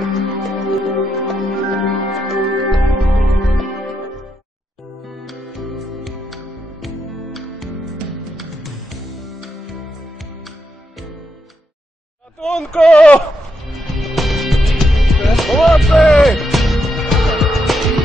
Ratunku!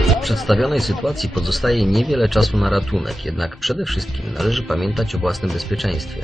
W przedstawionej sytuacji pozostaje niewiele czasu na ratunek, jednak przede wszystkim należy pamiętać o własnym bezpieczeństwie.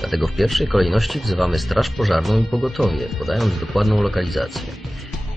Dlatego w pierwszej kolejności wzywamy Straż Pożarną i Pogotowie, podając dokładną lokalizację.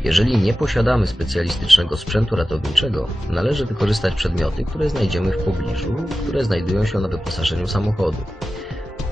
Jeżeli nie posiadamy specjalistycznego sprzętu ratowniczego, należy wykorzystać przedmioty, które znajdziemy w pobliżu, które znajdują się na wyposażeniu samochodu.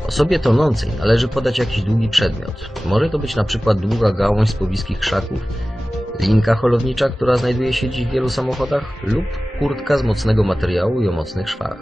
Osobie tonącej należy podać jakiś długi przedmiot. Może to być na przykład długa gałąź z pobliskich krzaków, linka holownicza, która znajduje się dziś w wielu samochodach, lub kurtka z mocnego materiału i o mocnych szwach.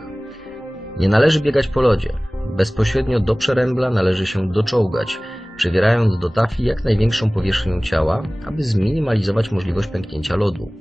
Nie należy biegać po lodzie. Bezpośrednio do przerębla należy się doczołgać, przywierając do tafli jak największą powierzchnią ciała, aby zminimalizować możliwość pęknięcia lodu.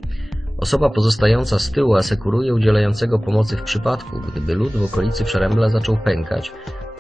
Osoba pozostająca z tyłu asekuruje udzielającego pomocy w przypadku, gdyby lód w okolicy przerębla zaczął pękać,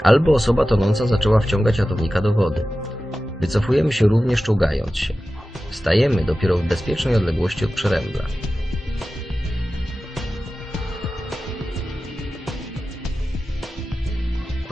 albo osoba tonąca zaczęła wciągać ratownika do wody. Wycofujemy się również czołgając się. Stajemy dopiero w bezpiecznej odległości od przerębla.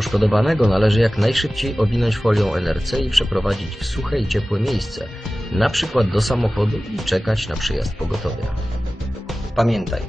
Poszkodowanego należy jak najszybciej owinąć folią NRC i przeprowadzić w suche i ciepłe miejsce, na przykład do samochodu i czekać na przyjazd pogotowia. Pamiętaj,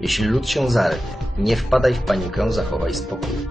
jeśli lód się zarwie, nie wpadaj w panikę, zachowaj spokój.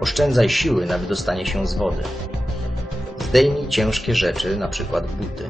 Oszczędzaj siły na wydostanie się z wody. Zdejmij ciężkie rzeczy, przykład buty.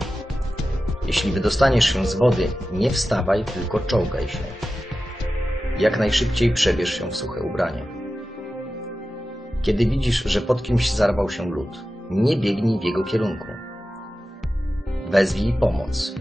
Jeśli wydostaniesz się z wody, nie wstawaj, tylko czołgaj się. Jak najszybciej przebierz się w suche ubranie. Kiedy widzisz, że pod kimś zarwał się lód, nie biegnij w jego kierunku. Wezwij pomoc.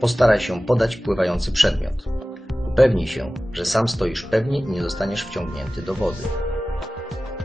Postaraj się podać pływający przedmiot. Upewnij się, że sam stoisz pewnie i nie zostaniesz wciągnięty do wody.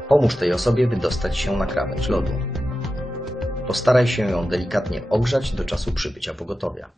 Pomóż tej osobie wydostać się na krawędź lodu. Postaraj się ją delikatnie ogrzać do czasu przybycia pogotowia.